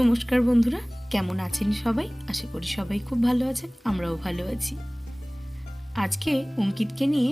নমস্কার বন্ধুরা, কেমন আছেন সবাই? আশা করি সবাই খুব ভালো আছেন, আমরাও ভালো আছি। আজকে অঙ্কিতকে নিয়ে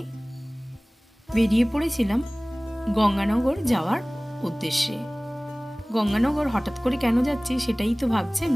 বেরিয়ে পড়েছিলাম গঙ্গানগর যাওয়ার উদ্দেশ্যে। গঙ্গানগর হঠাৎ করে কেন যাচ্ছি সেটাই তো ভাবছেন?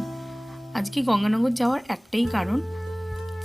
আজকে গঙ্গানগর যাওয়ার একটাই কারণ,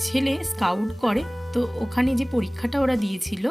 ছেলে স্কাউট করে, তো ওখানে যে পরীক্ষাটা ওরা দিয়েছিল,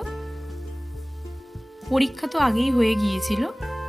পরীক্ষা তো আগেই হয়ে গিয়েছিল।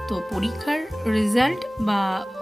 তো পরীক্ষার রেজাল্ট বা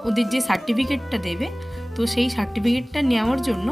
ওদের যে সার্টিফিকেটটা দেবে, তো সেই সার্টিফিকেটটা নেওয়ার জন্য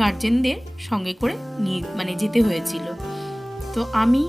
গার্জেনদের সঙ্গে করে নিয়ে মানে যেতে হয়েছিল। তো আমি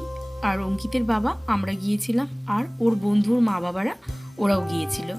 আর অঙ্কিতের বাবা আমরা গিয়েছিলাম আর ওর বন্ধুর মা বাবারা ওরাও গিয়েছিল।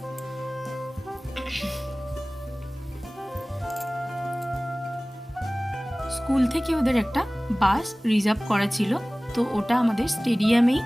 স্কুল থেকে ওদের একটা বাস রিজার্ভ করা ছিল, তো ওটা আমাদের স্টেডিয়ামেই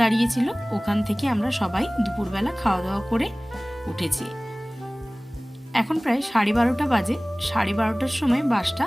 দাঁড়িয়েছিল, ওখান থেকে আমরা সবাই দুপুরবেলা খাওয়া দাওয়া করে উঠেছি। এখন প্রায় সাড়ে বারোটা বাজে। সাড়ে বারোটার সময় বাসটা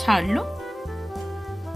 ছাড়লো।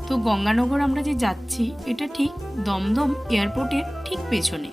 তো গঙ্গানগর আমরা যে যাচ্ছি, এটা ঠিক দমদম এয়ারপোর্টের ঠিক পেছনে।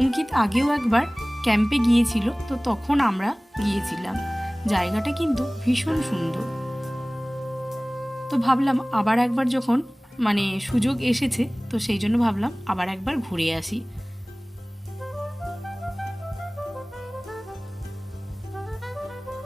অঙ্কিত আগেও একবার ক্যাম্পে গিয়েছিল, তো তখন আমরা গিয়েছিলাম। জায়গাটা কিন্তু ভীষণ সুন্দর। তো ভাবলাম আবার একবার যখন মানে সুযোগ এসেছে, তো সেই জন্য ভাবলাম আবার একবার ঘুরে আসি।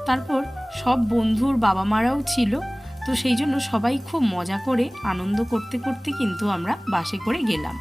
তারপর সব বন্ধুর বাবা মারাও ছিল, তো সেই জন্য সবাই খুব মজা করে আনন্দ করতে করতে কিন্তু আমরা বাসে করে গেলাম।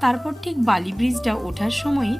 তারপর ঠিক বালি ব্রিজটা ওঠার সময়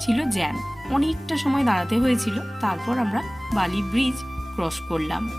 ছিল জ্যাম। অনেকটা সময় দাঁড়াতে হয়েছিল, তারপর আমরা বালি ব্রিজ ক্রস করলাম।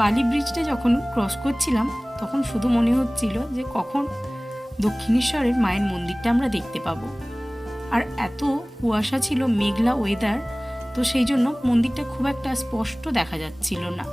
বালি ব্রিজটা যখন ক্রস করছিলাম, তখন শুধু মনে হচ্ছিল যে কখন দক্ষিণেশ্বরের মায়ের মন্দিরটা আমরা দেখতে পাবো। আর এত কুয়াশা ছিল, মেঘলা ওয়েদার তো সেই জন্য মন্দিরটা খুব একটা স্পষ্ট দেখা যাচ্ছিল না।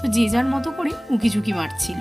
তো যে যার মতো করে উঁকি ঝুঁকি মারছিল।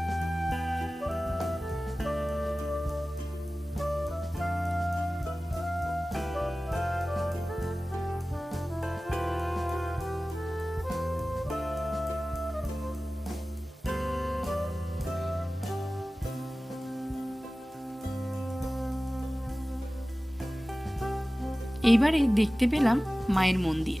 এইবারে দেখতে পেলাম মায়ের মন্দির।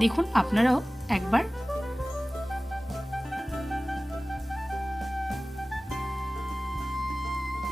দেখুন আপনারাও একবার।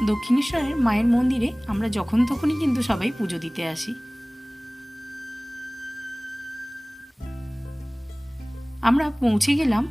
দক্ষিণেশ্বরের মায়ের মন্দিরে আমরা যখন তখনই কিন্তু সবাই পুজো দিতে আসি। আমরা পৌঁছে গেলাম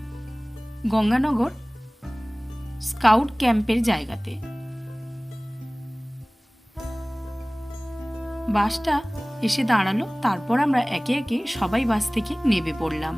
গঙ্গানগর স্কাউট ক্যাম্পের জায়গাতে। বাসটা এসে দাঁড়াল, তারপর আমরা একে একে সবাই বাস থেকে নেবে পড়লাম।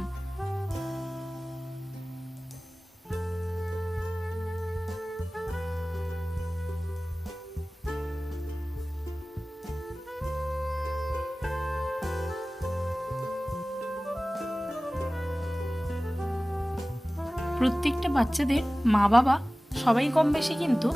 প্রত্যেকটা বাচ্চাদের মা বাবা সবাই কম বেশি কিন্তু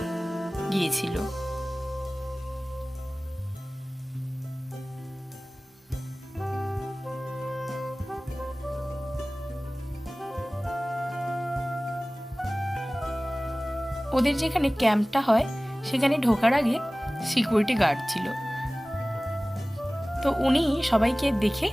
গিয়েছিল। ওদের যেখানে ক্যাম্পটা হয়, সেখানে ঢোকার আগে সিকিউরিটি গার্ড ছিল। তো উনি সবাইকে দেখে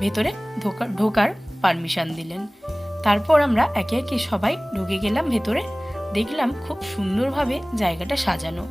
ভেতরে ঢোকার ঢোকার পারমিশন দিলেন। তারপর আমরা একে একে সবাই ঢুকে গেলাম ভেতরে, দেখলাম খুব সুন্দরভাবে জায়গাটা সাজানো।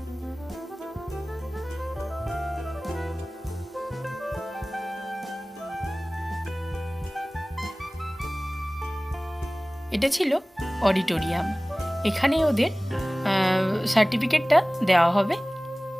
এটা ছিল অডিটোরিয়াম। এখানে ওদের সার্টিফিকেটটা দেওয়া হবে।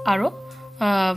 আরও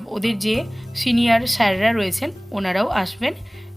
ওদের যে সিনিয়র স্যাররা রয়েছেন, ওনারাও আসবেন,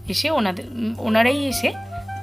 এসে ওনাদের, ওনারাই এসে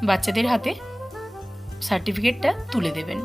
বাচ্চাদের হাতে সার্টিফিকেটটা তুলে দেবেন।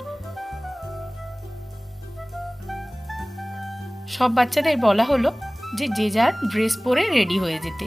সব বাচ্চাদের বলা হলো যে যে যার ড্রেস পরে রেডি হয়ে যেতে।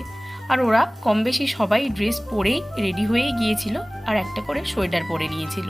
আর ওরা কম বেশি সবাই ড্রেস পরেই রেডি হয়ে গিয়েছিল আর একটা করে সোয়েটার পরে নিয়েছিল।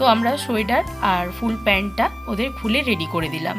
তো আমরা সোয়েটার আর ফুল প্যান্টটা ওদের খুলে রেডি করে দিলাম।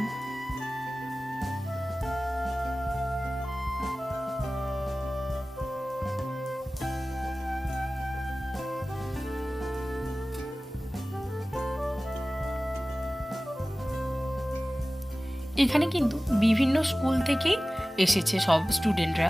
এখানে কিন্তু বিভিন্ন স্কুল থেকেই এসেছে সব স্টুডেন্টরা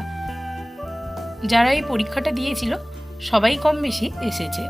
যারা এই পরীক্ষাটা দিয়েছিল, সবাই কম বেশি এসেছে।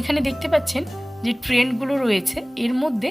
এখানে দেখতে পাচ্ছেন যে ট্রেনগুলো রয়েছে। এর মধ্যে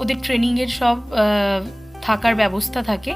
ওদের ট্রেনিংয়ের সব থাকার ব্যবস্থা থাকে।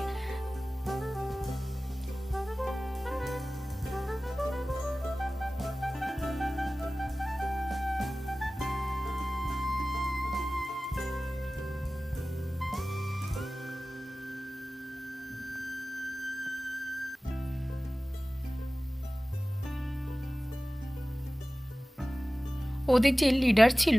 ওদের যে লিডার ছিল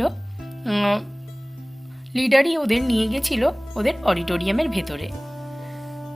লিডারই ওদের নিয়ে গেছিল ওদের অডিটোরিয়ামের ভেতরে।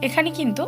এখানে কিন্তু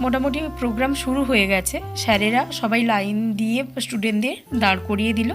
মোটামুটি প্রোগ্রাম শুরু হয়ে গেছে। স্যারেরা সবাই লাইন দিয়ে স্টুডেন্টদের দাঁড় করিয়ে দিল।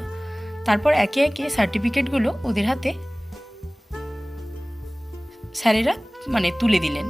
তারপর একে একে সার্টিফিকেটগুলো ওদের হাতে স্যারেরা মানে তুলে দিলেন।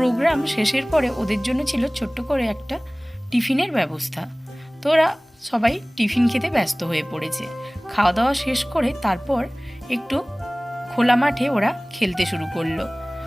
প্রোগ্রাম শেষের পরে ওদের জন্য ছিল ছোট্ট করে একটা টিফিনের ব্যবস্থা। তো ওরা সবাই টিফিন খেতে ব্যস্ত হয়ে পড়েছে। খাওয়া দাওয়া শেষ করে তারপর একটু খোলা মাঠে ওরা খেলতে শুরু করল।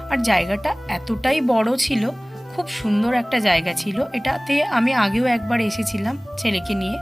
আর জায়গাটা এতটাই বড় ছিল, খুব সুন্দর একটা জায়গা ছিল। এটাতে আমি আগেও একবার এসেছিলাম ছেলেকে নিয়ে।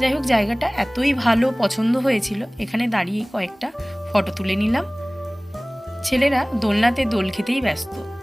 যাই হোক, জায়গাটা এতই ভালো পছন্দ হয়েছিল, এখানে দাঁড়িয়ে কয়েকটা ফটো তুলে নিলাম। ছেলেরা দোলনাতে দোল খেতেই ব্যস্ত।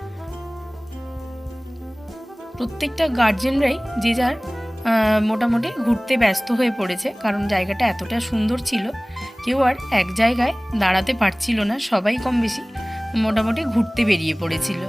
প্রত্যেকটা গার্জেনরাই যে যার মোটামুটি ঘুরতে ব্যস্ত হয়ে পড়েছে, কারণ জায়গাটা এতটা সুন্দর ছিল, কেউ আর এক জায়গায় দাঁড়াতে পারছিল না, সবাই কম বেশি মোটামুটি ঘুরতে বেরিয়ে পড়েছিল।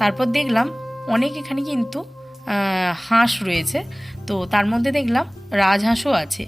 তারপর দেখলাম অনেক এখানে কিন্তু হাঁস রয়েছে, তো তার মধ্যে দেখলাম রাজহাঁসও আছে।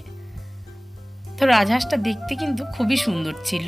তো রাজহাঁসটা দেখতে কিন্তু খুবই সুন্দর ছিল।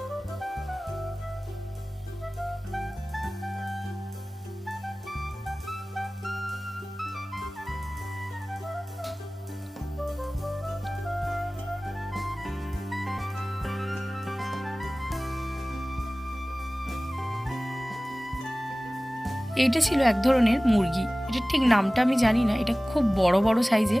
এইটা ছিল এক ধরনের মুরগি। এটা ঠিক নামটা আমি জানি না, এটা খুব বড় বড় সাইজের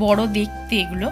বড় দেখতে এগুলো।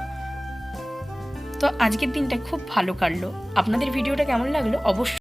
তো আজকের দিনটা খুব ভালো কাটলো। আপনাদের ভিডিওটা কেমন লাগল? অবশ্যই